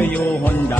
เธออยู่หนใด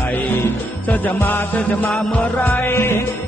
เธอจะมาเธอจะมาเมื่อไร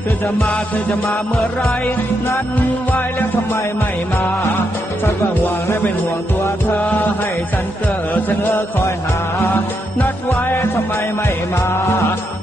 เธอจะมาเธอจะมาเมื่อไรนั้นไว้แล้วทำไมไม่มาฉันก็ห่วงและเป็นห่วงตัวเธอ ให้ฉันเกิดฉันเออคอยหา นัดไว้ทำไมไม่มา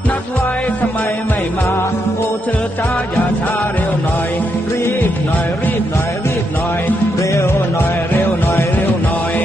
นัดไว้ทำไมไม่มา โอ้เธอจ้าอย่าช้าเร็วหน่อย รีบหน่อยรีบหน่อยรีบหน่อย เร็วหน่อยเร็วหน่อยเร็วหน่อย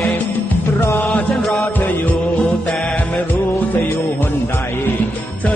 รอฉันรอเธออยู่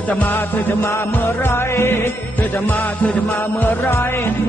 จะมาเธอจะมาเมื่อไร เธอจะมาเธอจะมาเมื่อไร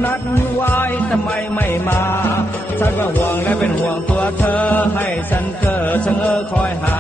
นัดไว้ทำไมไม่มา ฉันก็ห่วงและเป็นห่วงตัวเธอ ให้ฉันเกิดฉันเออคอยหา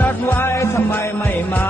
นัดไว้ทำไมไม่มา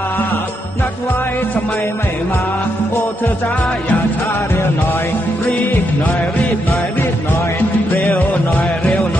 นัดไว้ทำไมไม่มา โอ้เธอจ้าอย่าช้าเร็วหน่อย รีบหน่อยรีบหน่อยรีบหน่อย เร็วหน่อยเร็วหน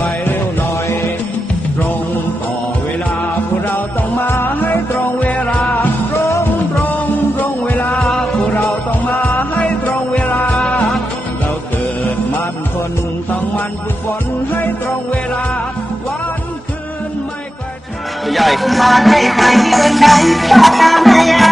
่อย ใหญ่มาให้ใครที่วันใดชอบตามพยา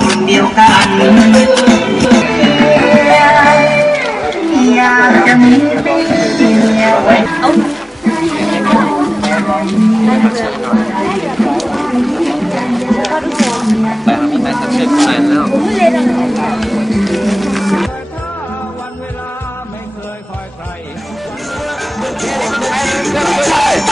ก็นเดียว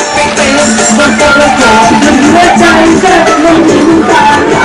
กันกจะมีปีเดียวไว้เอาแต่มีนายสังเกตนานแล้วแต่ถ้าวันเวลาไม่เคยคอยใครหัวใจจะไม่ทิ้งตาไหล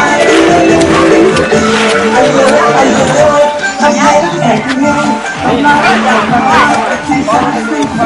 ทำไมแต่ที่นี่ทำไมแต่ทำไมที่ฉันไม่ไป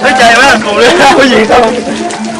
ไม่ใจมากผมเลยผู้หญิงเขา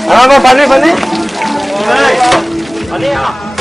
เอามาฟันนี่ฟันนี่เลยฟันนี่อะ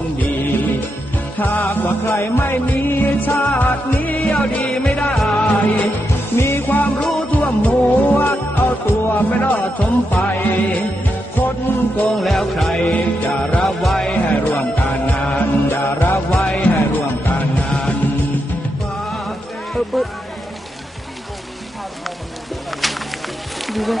ลุก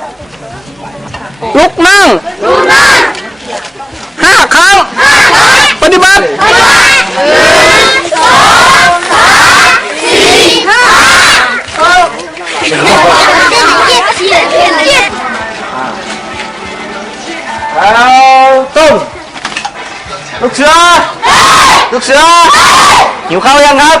หิวข้าวยังครับ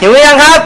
หิวหรือยังครับ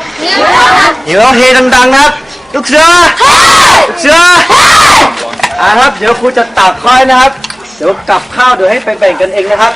หิวแล้วเฮดังๆนะครับ ลูกเสือลูกเสืออ่าครับ เดี๋ยวครูจะตักค่อยนะครับ เดี๋ยวกับข้าวเดี๋ยวให้ไปแบ่งกันเองนะครับ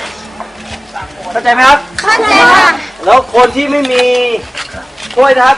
เข้าใจไหมครับ เข้าใจค่ะ แล้วคนที่ไม่มีถ้วยนะครับ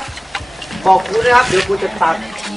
บอกครูนะครับ เดี๋ยวครูจะตัก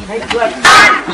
ให้เพื่อน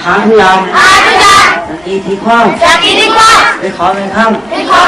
หาที่ยามอาจารย์อีทีข้าวจากอีดีกว่าไปขอเงินข้ามเป็นของ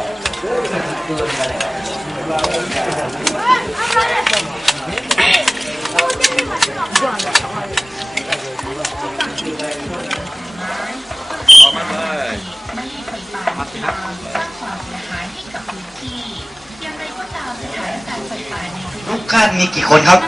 อตาดาำอร่อยไหมนะครับลูกเสือแล้วถ้าข้าวไม่พอครับในหม้อมันยังมีข้าวเหลืออยู่นะครับนะครับลูกค้ามีกี่คนครับ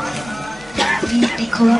ดีครับ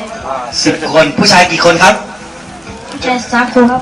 สิบคนผู้ชายกี่คนครับใจสามคนครับ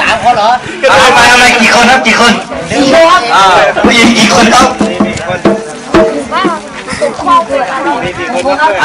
สามคนเหรอเอาทำไมทำไมกี่คนครับกี่คนสี่คนครับอ่าผู้หญิงกี่คนครับ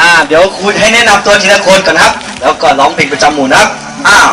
อ่าเดี๋ยวครูให้แนะนำตัวทีละคนก่อนครับ แล้วก็ร้องเพลงประจำหมู่นะครับอ้าว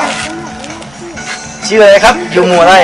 ชื่ออะไรครับอยู่หมู่อะไร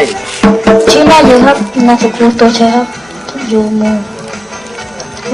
ชื่อนาอยู่ครับนามสกุลตัวชัยครับอยู่หมู่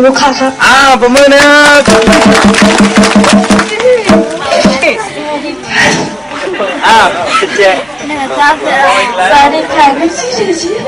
ลูกค้าครับอ้าวประมือหนึงอ้าวเจ๊สวัสดีค่ะไม่ใช่ชื่อ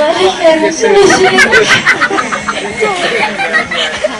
อ้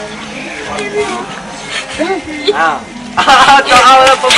าวอ้าวจะเอาแล้วผม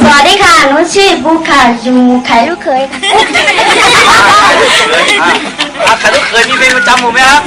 สวัสดีค่ะหนูชื่อบุคค่ะอยู่ไข่ลูกเคยค่ะอะใครลูกเคยมีเพลงประจำหมู่ไหมครับ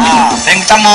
อ่าเพลงจำโม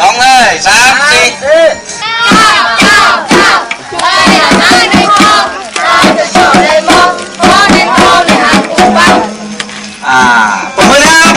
ร้องเลยสามสี่เจ้าเจ้าเจ้าไปหาในคลองเราจะชว์เลยมองเพราะในคลองเนี่ยหาปูปังอ่าปรบมือนะครับ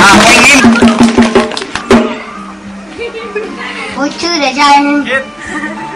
อ่าเพลงนี้ ชื่อเด็ก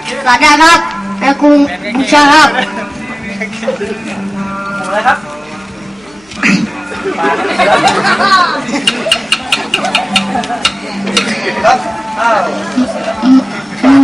ชายสวัสดีครับนายคุณบุชาครับอะไรครับ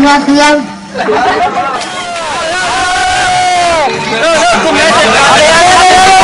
เรือเรือคุณยายเสร็จแล้ว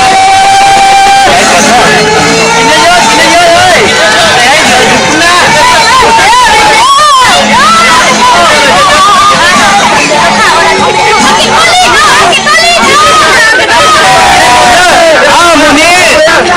นี้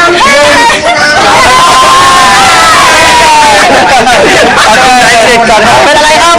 เอาใจเสร็จก่อนครับเป็นอะไรครับ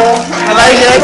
อะไรเลย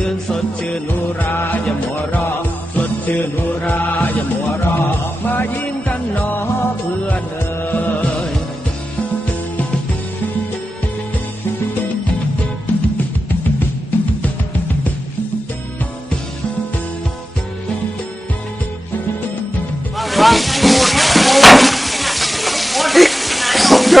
เ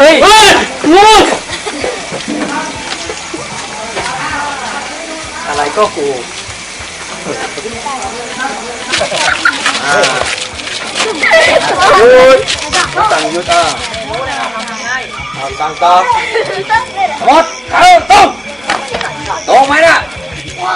ฮ้ยงูอะไรก็กูยุดสั่งยุดอะเอาสั่งต่อ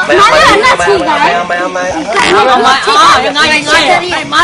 หมดเอาต้มตรงไหมน่ะไปเอาไปเอาไปเอาไปเอาเอาเอามาอ๋อยังไงยังไงไม่ไม่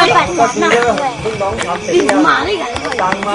หมาเลยกันตังไม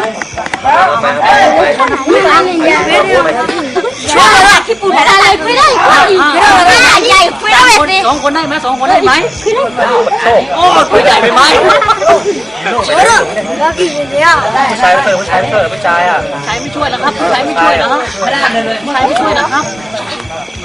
หมาเลยใหญ่ไม่ได้ช่วยอะไรที่ปุ่นอะไรไม่ได้ใหญ่ไม่ได้คนสองคนได้ไหมสองคนได้ไหมโอ้ตัวใหญ่ไปไหมแล้วกินเนี้ยผู้ชายไม่เจอผู้ชายไม่เจอผู้ชายอะใช้ไม่ช่วยแล้วครับใช้ไม่ช่วยแล้วครับไม่ได้เลยใช้ไม่ช่วยแล้วครับ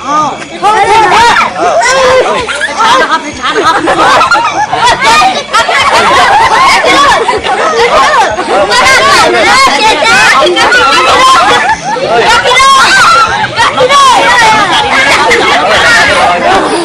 อ๋อเฮ้ยเฮ้ยเฮ้ยช้านะครับช้านะครับ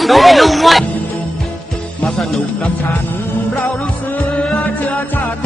ดูมีลุงด้วยมาสนุกกับฉัน เราลูกเสือเชื้อชาติ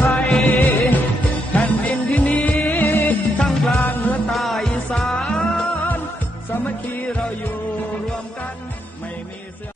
สามัคคีเราอยู่รวมกันไม่มีเสื้อ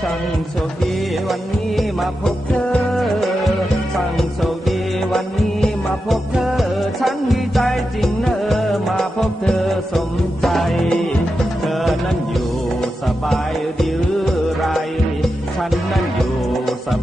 ช่างโชคดีวันนี้มาพบเธอช่างโชคดีวันนี้มาพบเธอ ฉันดีใจจริงเนอมาพบเธอสมใจ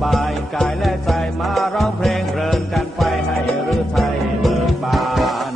บายกายและใจมาร้องเพลงเพลินกันไปให้หรือไทยเบิกบาน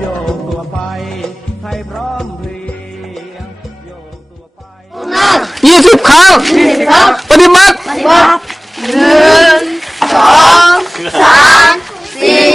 โยกตัวไปให้พร้อมเพรียงโยกตัวไปยี่สิบครั้งปฏิบัติสี่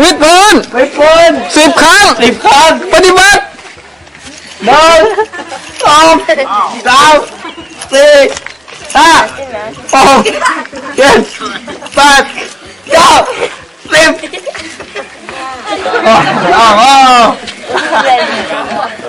วิดพื้นวิดพื้นสิบครั้งสิบครั้งปฏิบัติหนึ่งสองสามสี่ ห้าหกเจ็ดแปดเก้าสิบอ้าวอ้าวอ้าว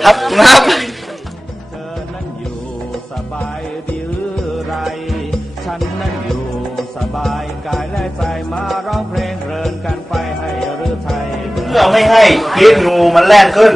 ครับครับเธอนั้นอยู่สบายดีหรือไร ฉันนั้นอยู่สบายกายและใจมาร้องเพลงเพลินกันไปให้หรือไทยเพื่อไม่ให้พิษงูมันแล่นขึ้น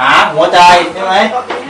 หาหัวใจใช่ไหม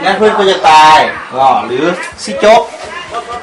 งั้นเพื่อนก็จะตายอ๋อหรือซิโจะ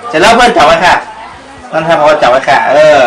เสร็จแล้วเพื่อนจับไว้ค่ะนั่นทำเอาจับไว้ค่ะ เออ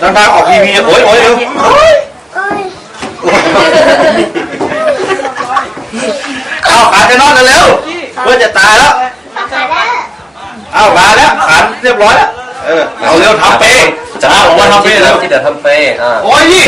ต้องทางออกทีวีโอ้ยโอ้ยเร็วเอาขาจะนอนกันเร็วเพื่อนจะตายแล้วเอามาแล้วขาเรียบร้อยแล้วเออเอาเร็วทำเป้จ้าผมว่าทำเป้แล้วที่เดี๋ยวทำเป้อ่าโอ้ยนี่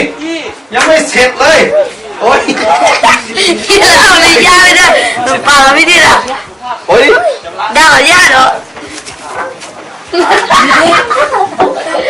ยังไม่เสร็จเลยโอ้ยที่เราเอาเลยย่าไม่ได้หนูเปล่าไม่ได้หร อกโอ้ยได้หรอย่าเนาะ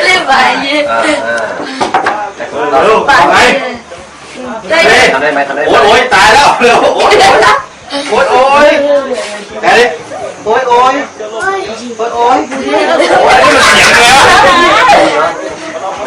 เรียบไปยี่อ่าอ่าเร็วทำไงได้เฮ้ยทำได้ไหมทำได้ไหมโอ้ยโอ้ยตายแล้วเร็วโอ้ยโอ้ยโอ้ยแกดิโอ้ยโอ้ยโอ้ยโอ้ยโอ้ยนี่มันเสียงแล้ว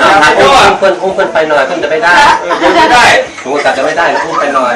อ่าอุ้มเพื่อนอุ้มเพื่อนไปหน่อยเพื่อนจะไม่ได้ยังไม่ได้หนูกัดจะไม่ได้อุ้มไปหน่อย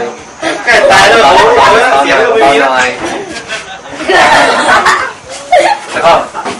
แกตายแล้วโอ้ยโอ้ยตอนเสีหยงน่อยก็ไม่มีตอนหน่อย แล้วก็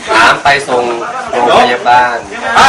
ถามไปส่งโรงพยาบาลไป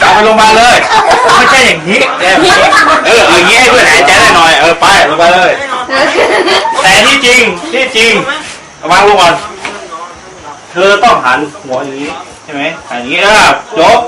จับไปโรงพยาบาลเลย ไม่ใช่อย่างนี้ เออเอาอย่างนี้ให้เพื่อนหายใจได้หน่อย เออไปลงไปเลย แต่ที่จริงที่จริงวางลงก่อน เธอต้องหันหัวอย่างนี้ใช่ไหมหันอย่างนี้เออจบ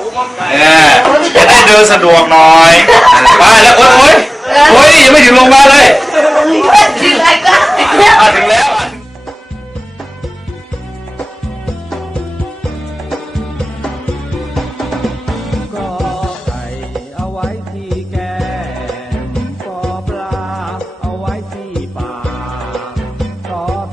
เออจะได้เดินสะดวกหน่อยไปแล้วโอ๊ยโอ๊ย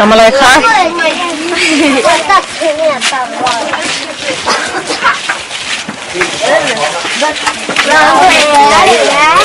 ทำอะไรคะตัดเนี่ยตัดว่าเราไปแล้ว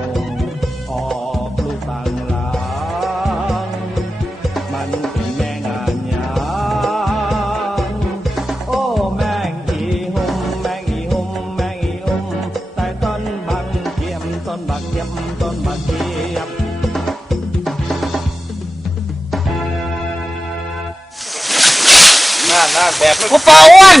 น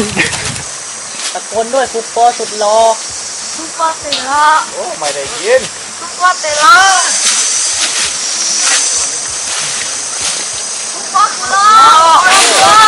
ตะโกนด้วยครูปอสุดหล่อทุกคนติดล้อโอ้ไม่ได้ยินทุกคนติดล้อทุกคนติดล้อทุกคน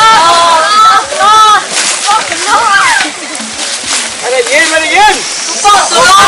ติดล้อทุกคนติดล้อ ไม่ได้ยินไม่ได้ยิน ทุกคนติดล้อ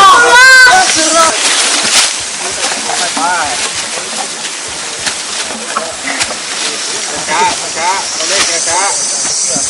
ช้าช้าเราเล่นช้าช้า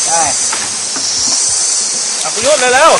ได้ เอาประยุทธ์เร็ว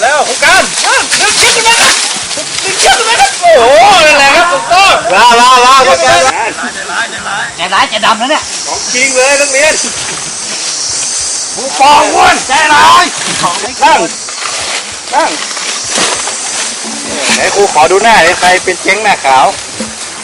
เร็วโครงการดึงชิ้นไปนะดึงชิ้นไปนะโอ้โหนั่นแหละครับถูกต้องว้าวว้าวว้าวโครงการใจร้ายใจดำแล้วเนี่ยของจริงเลยนักเรียนผู้ปองอ้วนใจร้ายนั่งนั่งไหนครูขอดูหน้าเลยใครเป็นเจ๊งหน้าขาว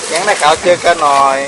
เจ๊งหน้าขาวเจอกันหน่อย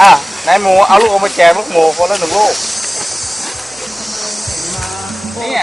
อะนายหมูเอาลูกอมมาแจกลูกหมูคนละหนึ่งลูก เนี่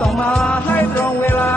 ต้องมาให้ตรงเวลา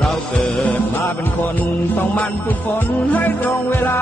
เราเกิดมาเป็นคนต้องมันฝึกฝนให้ตรงเวลา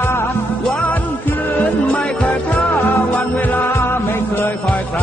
วันคืนไม่เคยท่าวันเวลาไม่เคยคอยใคร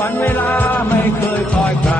วันเวลาไม่เคยคอยใคร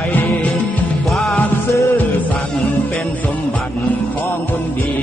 ความซื่อสัตย์เป็นสมบัติของคนดี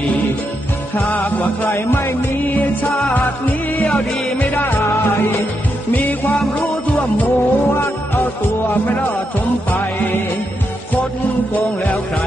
หากว่าใครไม่มีชาตินี้เอาดีไม่ได้ มีความรู้ทั่วหัว เอาตัวไม่รอดชมไป คนโกงแล้วใคร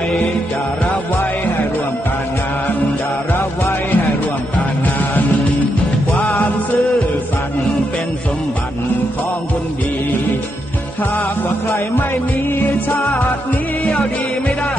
จะรับไว้ให้ร่วมการงาน จะรับไว้ให้ร่วมการงาน ความซื่อสัตย์เป็นสมบัติของคนดีหากว่าใครไม่มีชาตินี้เอาดีไม่ได้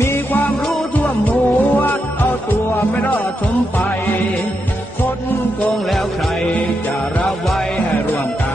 มีความรู้ท่วมหัว เอาตัวไม่รอดชมไป คนโกงแล้วใคร จะรับไว้ให้ร่วมการงาน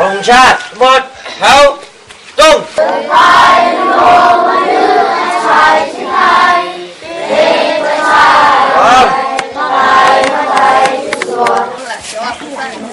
องชาติหมดเขาจง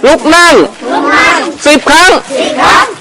ลุกนั่งสิบครั้ง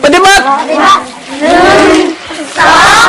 ปฏิบัติ สอง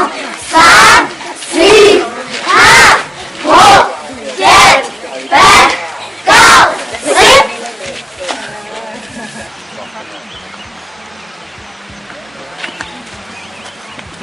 สามสี่ห้าหกเจ็ดแปดเก้าสิบ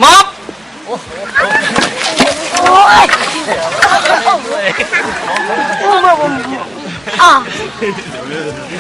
ม็อบ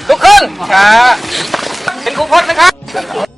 ทุกคนช้าเป็นครูพจน์นะครับ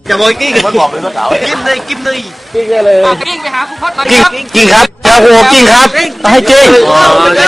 จะ บอกกิ้งมันบอกเลยว่าสาวกิ้งเลยกิ้งเลยกิ้งเลยกิ้งไปหาครูพจน์ก่อนกิ้งกิ้งครับเจ้าหัวกิ้งครับให้กิ้ง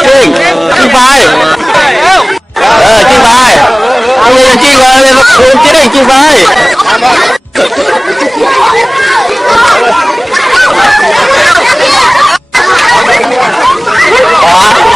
กิ้งกิ้งไปเออกิ้งไปเอาเลยกิ้งเลยเลยคุณกิ้งกิ้งไปอ๋อ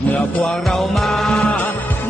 เมื่อพวกเรามา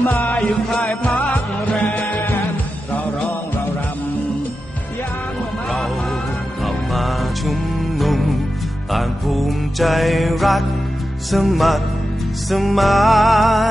มาอยู่ค่ายพักแรมเราร้องเรารำยามมาเรามาชุมนุม ต่างภูมิใจรัก สมัครสสมา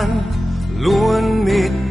นล้วนมิตร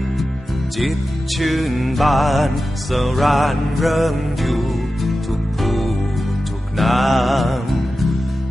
จิตชื่นบานสรานเริ่มอยู่ทุกผู้ทุกนาม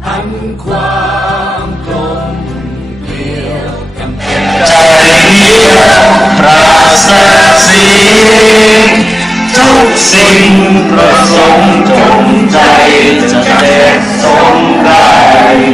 อันความ กลมเกลียวกำแพงใจเป็นใจปราศสีทุกสิ่งประสงค์จงใจจะเด็ดสมได้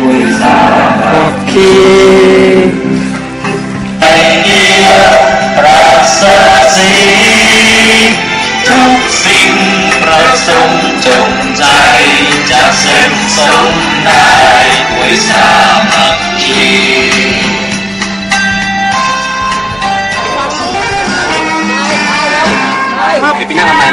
ด้วยสามัคคี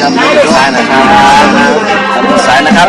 จับมือซ้ายนะครับจับมือซ้ายนะครับ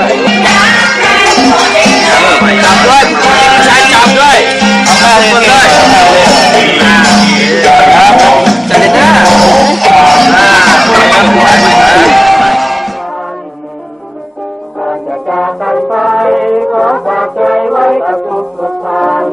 จับด้วยใช้จับด้วยเอาไปคนด้วยครับจับเลยนะจากกันไปขอฝากใจไว้กับทุกทุกท่าน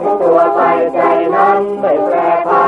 ถึงตัวไปใจนั้นไม่แปรผัน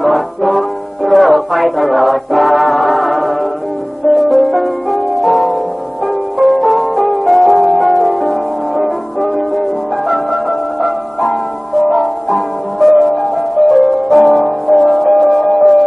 หมดทุกโรคไปตลอดกา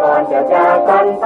ก่อนจะจากกันไป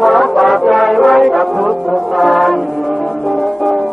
ขอฝากใจไว้กับทุกทุกคน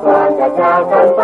ก่อนจะจากกันไป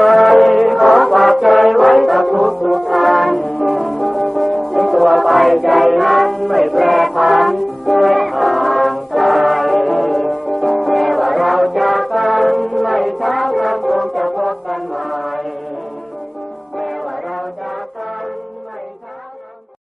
Israel.